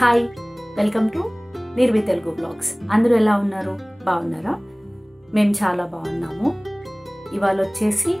Hi welcome to Nirvi Telugu blogs. అందరూ ఎలా ఉన్నారు? బాగున్నారా? మేము చాలా బాగున్నాము. ఇవాళ వచ్చేసి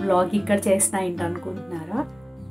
బ్లాగ్ ఇక్కడ చేసిన ఏంటి అనుకుంటున్నారా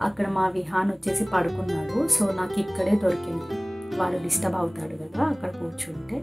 అక్కడ మా విహాన్ వచ్చేసి పడుకున్నాడు. సో నాకు ఇక్కడే దొరికింది. వాడు డిస్టర్బ్ అవుతాడు కదా అక్కడ కూర్చుంటే.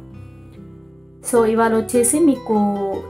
సో ఇవాళ వచ్చేసి మీకు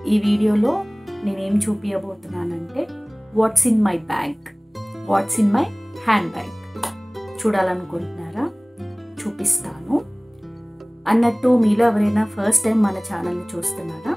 ఈ వీడియోలో నేనేం చూపించబోతున్నానంటే what's in my bag what's in my hand bag చూడాలనుకుంటున్నాను. చూపిస్తాను. అన్నట్టు మీలో ఎవరైనా ఫస్ట్ టైం మన ఛానల్ని చూస్తున్నారా?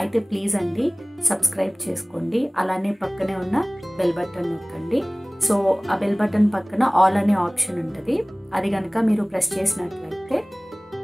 అయితే ప్లీజ్ అండి సబ్స్క్రైబ్ చేసుకోండి. అలానే పక్కనే ఉన్న బెల్ బటన్ నొక్కండి. సో ఆ బెల్ బటన్ పక్కన ఆల్ అనే ఆప్షన్ ఉంటుంది. అది కనుక మీరు ప్రెస్ చేసినట్లయితే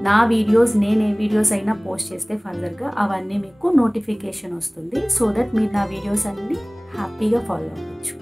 నా వీడియోస్ నేను ఏ వీడియోస్ అయినా పోస్ట్ చేస్తే ఫర్దర్గా అవన్నీ మీకు నోటిఫికేషన్ వస్తుంది. సో దట్ మీరు నా వీడియోస్ అన్ని హ్యాపీగా ఫాలో అవ్వచ్చు.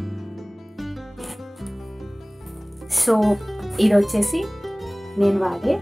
సో ఇది వచ్చేసి నేను వాడే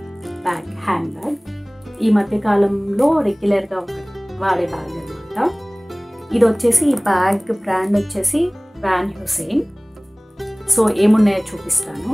బ్యాగ్ హ్యాండ్ బ్యాగ్. ఈ మధ్య కాలంలో రెగ్యులర్గా వాడే బ్యాగ్ అనమాట ఇది వచ్చేసి ఈ బ్యాగ్ బ్రాండ్ వచ్చేసి వ్యాన్ హుసేన్ సో ఏమున్నాయో చూపిస్తాను.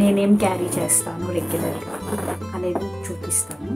నేనేం క్యారీ చేస్తాను రెగ్యులర్గా అనేది చూపిస్తాను.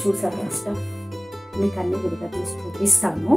చూసారా స్టఫ్ మీకు అన్ని విడిగా తీసి చూపిస్తాను.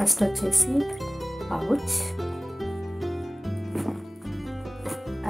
ఫస్ట్ వచ్చేసి పౌచ్.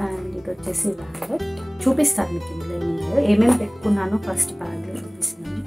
అండ్ ఇది వచ్చేసి వ్యాలెట్ చూపిస్తాను మీకు ఇందులో ఏముందో ఏమేమి పెట్టుకున్నానో ఫస్ట్ బ్యాగ్లో చూపిస్తున్నాను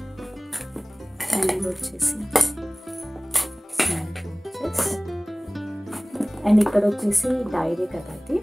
అండ్ ఇది వచ్చేసి అండ్ ఇక్కడ వచ్చేసి డైరీ కదా అది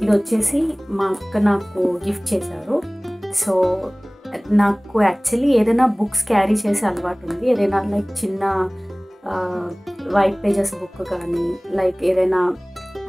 ఇది వచ్చేసి మా అక్క నాకు గిఫ్ట్ చేశారు. సో నాకు యాక్చువల్లీ ఏదైనా బుక్స్ క్యారీ చేసే అలవాటు ఉంది. ఏదైనా లైక్ చిన్న వైట్ పేజెస్ బుక్ కానీ లైక్ ఏదైనా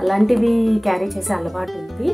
అలాంటివి క్యారీ చేసే అలవాటు ఉంది.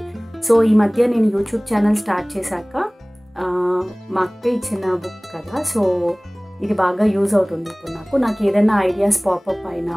సో ఈ మధ్య నేను యూట్యూబ్ ఛానల్ స్టార్ట్ చేశాక మా అక్క ఇచ్చిన బుక్ కదా. సో ఇది బాగా యూజ్ అవుతుంది ఇప్పుడు నాకు. నాకు ఏదైనా ఐడియాస్ పాపప్ అయినా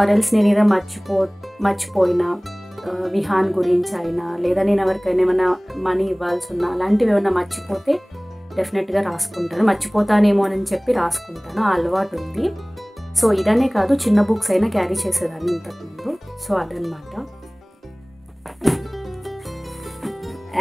ఆర్ఎల్స్ నేను ఏదైనా మర్చిపో మర్చిపోయినా విహాన్ గురించి అయినా లేదా నేను ఎవరికైనా ఏమైనా మనీ ఇవ్వాల్సి ఉన్నా అలాంటివి ఏమైనా మర్చిపోతే డెఫినెట్గా రాసుకుంటాను. మర్చిపోతానేమో అని చెప్పి రాసుకుంటాను. ఆ అలవాటు ఉంది. సో ఇదనే కాదు చిన్న బుక్స్ అయినా క్యారీ చేసేదాన్ని ఇంతకుముందు. సో అదనమాట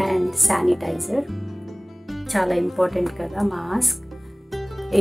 అండ్ శానిటైజర్. చాలా ఇంపార్టెంట్ కదా మాస్క్.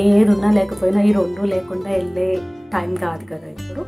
ఏది ఉన్నా లేకపోయినా ఈ రెండు లేకుండా వెళ్ళే టైం కాదు కదా ఇప్పుడు.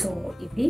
సో ఇది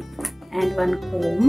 అండ్ వన్ కోమ్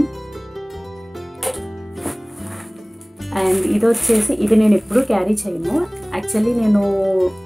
అండ్ ఇది వచ్చేసి ఇది నేను ఎప్పుడూ క్యారీ చేయను. యాక్చువల్లీ నేను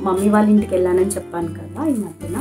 మమ్మీ వాళ్ళ ఇంటికి వెళ్ళానని చెప్పాను కదా ఈ మధ్యన.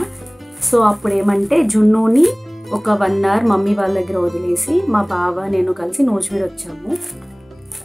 సో అప్పుడు ఏమంటే జున్నుని ఒక వన్ అవర్ మమ్మీ వాళ్ళ దగ్గర వదిలేసి మా బావ నేను కలిసి నోజ్వీడ్ వచ్చాము.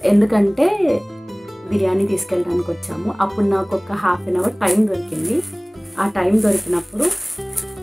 ఎందుకంటే బిర్యానీ తీసుకెళ్ళడానికి వచ్చాము. అప్పుడు నాకు ఒక హాఫ్ అన్ అవర్ టైం దొరికింది. ఆ టైం దొరికినప్పుడు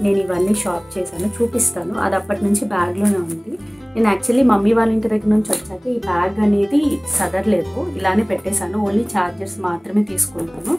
నేను ఇవన్నీ షాప్ చేశాను చూపిస్తాను. అది అప్పటి నుంచి బ్యాగ్లోనే ఉంది. నేను యాక్చువల్లీ మమ్మీ వాళ్ళ ఇంటి దగ్గర నుంచి వచ్చాక ఈ బ్యాగ్ అనేది సదరలేదు. ఇలానే పెట్టేశాను. ఓన్లీ ఛార్జర్స్ మాత్రమే తీసుకుంటాను.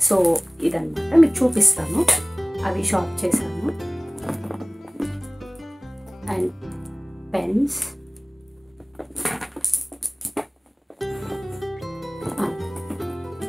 సో ఇదన్నమాట. మీకు చూపిస్తాను. అవి షాప్ చేశాను. అండ్ పెన్స్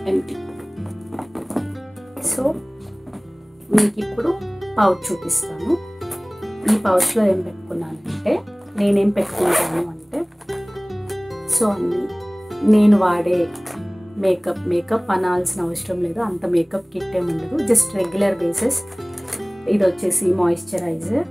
ఎంటీ సో మీకు ఇప్పుడు పౌచ్ చూపిస్తాను. ఈ పౌచ్లో ఏం పెట్టుకున్నానంటే నేనేం పెట్టుకుంటాను అంటే సో అన్ని నేను వాడే మేకప్ మేకప్ అనాల్సిన అవసరం లేదు. అంత మేకప్ కిట్ ఏమి ఉండదు. Just regular basis. ఇది వచ్చేసి మాయిశ్చరైజర్.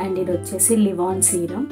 అండ్ ఇది వచ్చేసి లివాన్ సీరం.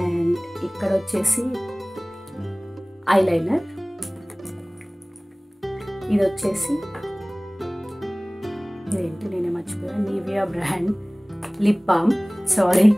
అండ్ ఇక్కడ వచ్చేసి ఐలైనర్. ఇది వచ్చేసి ఇదేంటి? నేనే మర్చిపోయాను. Nivea brand. Lip balm. Sorry.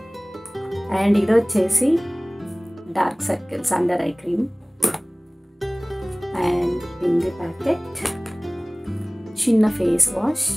And ఇది వచ్చేసి dark circles under eye cream. And పిండి ప్యాకెట్ చిన్న ఫేస్ వాష్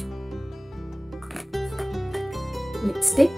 లిప్స్టిక్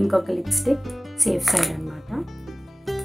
ఇంకొక లిప్స్టిక్ సేఫ్ సైడ్ అనమాట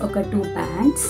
ఒక టూ ప్యాంట్స్.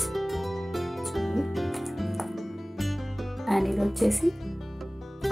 అండ్ ఇది వచ్చేసి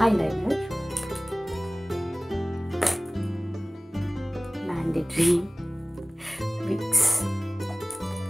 ఐలైనర్. మ్యాండేటరీ విక్స్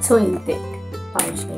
సో ఇంతే. పౌచ్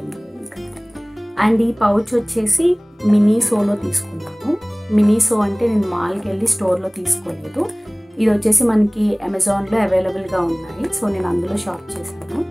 అండ్ ఈ పౌచ్ వచ్చేసి మినీ సోలో తీసుకున్నాను. మినీ సో అంటే నేను మాల్కి వెళ్ళి స్టోర్లో తీసుకోలేదు. ఇది వచ్చేసి మనకి అమెజాన్లో అవైలబుల్గా ఉన్నాయి. సో నేను అందులో షాప్ చేశాను.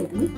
ఇది.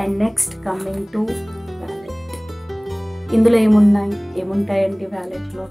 And next coming to wallet ఇందులో ఏమున్నాయి? ఏముంటాయండి వ్యాలెట్లో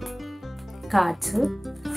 కార్డ్స్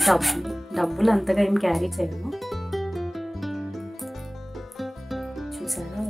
డబ్బులు. డబ్బులు అంతగా ఏం క్యారీ చేయను.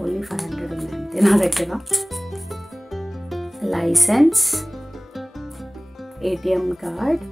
ఓన్లీ ఫైవ్ హండ్రెడ్ ఉంది అంతే నా దగ్గర. Licence ATM card.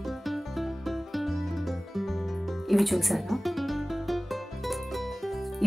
ఇవి చూసారా?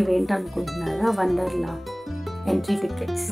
ఇవేంటి అనుకుంటున్నారా వండర్లా ఎంట్రీ టికెట్స్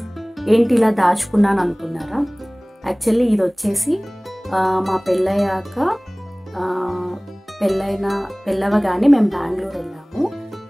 ఏంటి ఇలా దాచుకున్నాను అనుకున్నారా యాక్చువల్లీ ఇది వచ్చేసి మా పెళ్ళయ్యాక పెళ్ళైన పెళ్ళవగానే మేము బెంగళూరు వెళ్ళాము.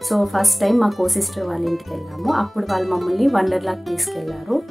సో ఫస్ట్ టైం మా కో సిస్టర్ వాళ్ళ ఇంటికి వెళ్ళాము. అప్పుడు వాళ్ళు మమ్మల్ని వండర్లాకి తీసుకెళ్ళారు.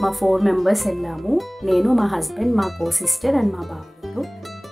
మా ఫోర్ మెంబర్స్ వెళ్ళాము. నేను మా హస్బెండ్ మా కో సిస్టర్ అండ్ మా బావగారు.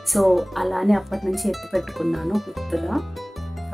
సో అలానే అప్పటి నుంచి ఎత్తి పెట్టుకున్నాను గుర్తుగా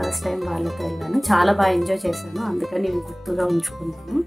ఫస్ట్ టైం వాళ్ళతో వెళ్ళాను. చాలా బాగా ఎంజాయ్ చేశాను. అందుకని నేను గుర్తుగా ఉంచుకున్నాను.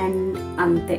అండ్ అంతే.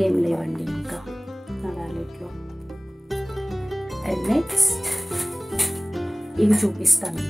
ఏం లేవండి ఇంకా. నా వ్యాలెట్లో అండ్ నెక్స్ట్ ఇవి చూపిస్తాను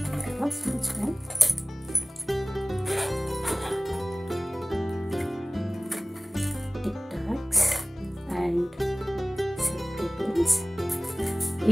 టిక్టాక్స్ అండ్ పిన్స్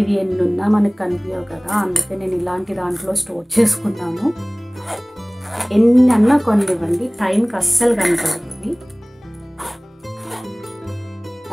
ఇవి ఎన్ని ఉన్నా మనకు కనిపించవు కదా అందుకే నేను ఇలాంటి దాంట్లో స్టోర్ చేసుకున్నాను. ఎన్ని అన్నా కొనివ్వండి టైంకి అస్సలు కనపడుతుంది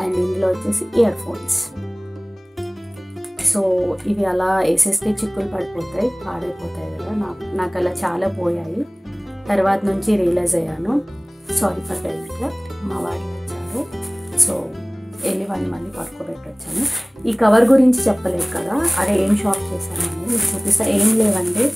అండ్ ఇందులో వచ్చేసి ఇయర్ ఫోన్స్. సో ఇవి అలా వేసేస్తే చిక్కులు పడిపోతాయి పాడైపోతాయి కదా. నాకు నాకు అలా చాలా పోయాయి. తర్వాత నుంచి రియలైజ్ అయ్యాను. సారీ ఫర్ డైరెక్ట్ మా వాడు వచ్చారు. సో వెళ్ళి వాళ్ళని మళ్ళీ పడుకోబెట్టొచ్చాను. ఈ కవర్ గురించి చెప్పలేదు కదా. అదే ఏం షాప్ చేశానని మీకు చూపిస్తా. ఏం లేవండి.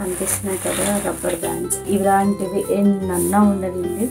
కనిపిస్తున్నాయి కదా రబ్బర్ బ్యాండ్స్. ఇలాంటివి ఎన్నన్నా ఉండదండి.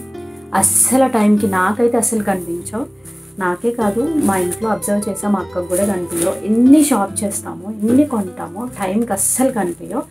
అస్సలు టైంకి నాకైతే అస్సలు కనిపించవు. నాకే కాదు మా ఇంట్లో అబ్జర్వ్ చేసా మా అక్కకు కూడా కనిపించవు ఎన్ని షాప్ చేస్తామో ఎన్ని కొంటామో టైంకి అస్సలు కనిపించవు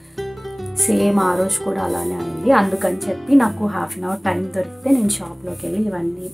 సేమ్ ఆ రోజు కూడా అలానే అయింది. అందుకని చెప్పి నాకు హాఫ్ అన్ అవర్ టైం దొరికితే నేను షాప్లోకి వెళ్ళి ఇవన్నీ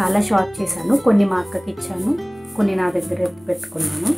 చాలా షాప్ చేశాను. కొన్ని మా అక్కకి ఇచ్చాను కొన్ని నా దగ్గర పెట్టుకున్నాను.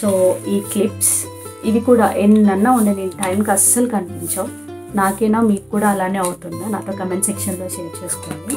సో ఈ క్లిప్స్ ఇవి కూడా ఎన్నన్నా ఉండే నేను టైంకి అస్సలు కనిపించవు. నాకేనా మీకు కూడా అలానే అవుతుందా? నాతో కమెంట్ సెక్షన్లో షేర్ చేసుకోండి.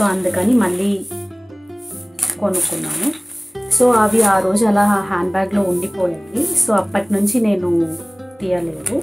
సో అందుకని మళ్ళీ కొనుక్కున్నాను. సో అవి ఆ రోజు అలా హ్యాండ్ బ్యాగ్లో ఉండిపోయాయి. సో అప్పటి నుంచి నేను తీయలేదు.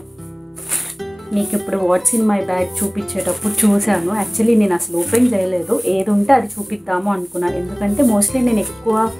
మీకు ఇప్పుడు వాట్స్ ఇన్ మై బ్యాగ్ చూపించేటప్పుడు చూశాను. యాక్చువల్లీ నేను అసలు ఓపెన్ చేయలేదు. ఏది ఉంటే అది చూపిద్దాము అనుకున్నాను. ఎందుకంటే మోస్ట్లీ నేను ఎక్కువ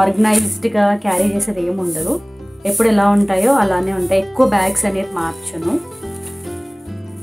ఆర్గనైజ్డ్గా క్యారీ చేసేది ఏమి ఉండదు. ఎప్పుడు ఎలా ఉంటాయో అలానే ఉంటాయి. ఎక్కువ బ్యాగ్స్ అనేది మార్చను.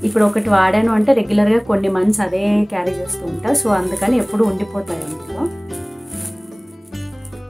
ఇప్పుడు ఒకటి వాడాను అంటే రెగ్యులర్గా కొన్ని మంత్స్ అదే క్యారీ చేస్తూ ఉంటా. సో అందుకని ఎప్పుడు ఉండిపోతాయి అందులో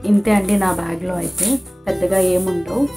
ఇంతే అండి నా బ్యాగ్లో అయితే. పెద్దగా ఏముండవు.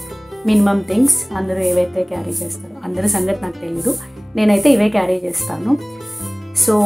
మినిమం థింగ్స్ అందరూ ఏవైతే క్యారీ చేస్తారో అందరి సంగతి నాకు తెలియదు నేనైతే ఇవే క్యారీ చేస్తాను. సో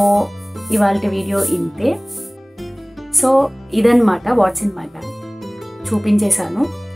ఇవాళ వీడియో ఇంతే. సో ఇదన్నమాట వాట్స్ ఇన్ మై బ్యాగ్. చూపించేశాను.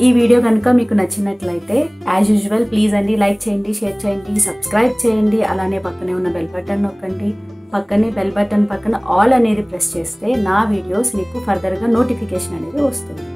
ఈ వీడియో కనుక మీకు నచ్చినట్లయితే యాజ్ యూజువల్ ప్లీజ్ అండి లైక్ చేయండి షేర్ చేయండి సబ్స్క్రైబ్ చేయండి అలానే పక్కనే ఉన్న బెల్ బటన్ నొక్కండి. పక్కనే బెల్ బటన్ పక్కన ఆల్ అనేది ప్రెస్ చేస్తే నా వీడియోస్ మీకు ఫర్దర్గా నోటిఫికేషన్ అనేది వస్తుంది.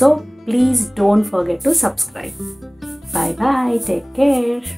So please don't forget to subscribe bye bye take care